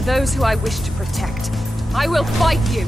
those who I wish to protect. I will fight you!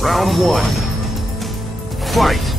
Round one. Fight!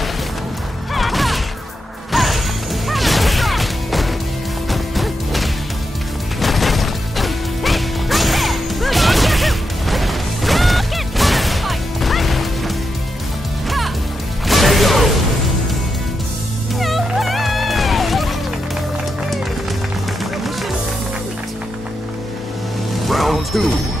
Round two.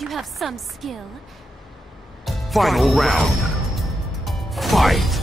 You have some skill. Final round. Fight!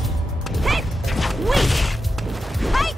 Cammy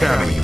wins.